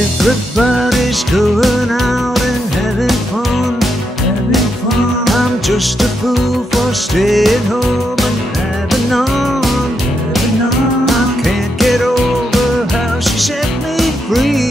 Everybody's going out and having fun, having fun. I'm just a fool for staying home and having none, having none. I can't get over how she set me free.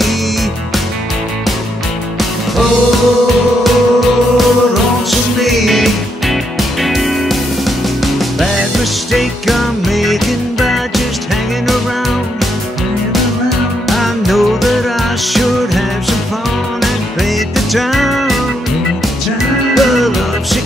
Oh,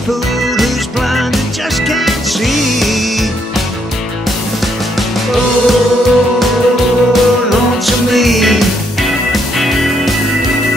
fool who's blind and just can't see. Oh, lonesome me.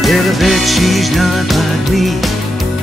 Well, I bet she's not like me.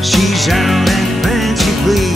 She's out and fancy free.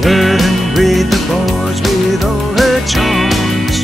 Flirting with the boys with all her charms.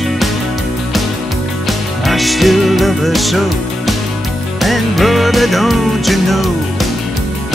I still love her so. And brother, don't you know,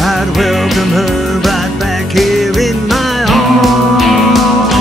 I'd welcome her right back here in my arms.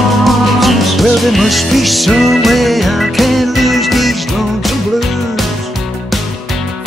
Well, there must be some way I can lose these lonesome blues.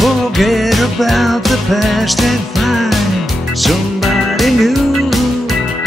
Forget about the past and find somebody new.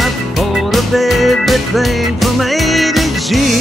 I've thought of everything from A to Z.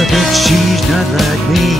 I bet she's not like me.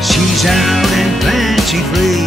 She's out and fancy free.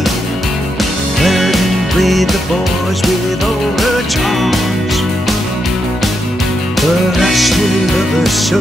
Flirting with the boys with all her charms. But I still love her so.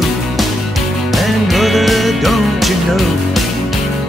And mother, don't you know?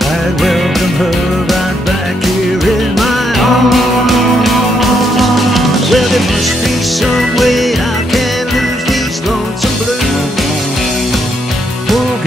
I'd welcome her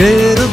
quero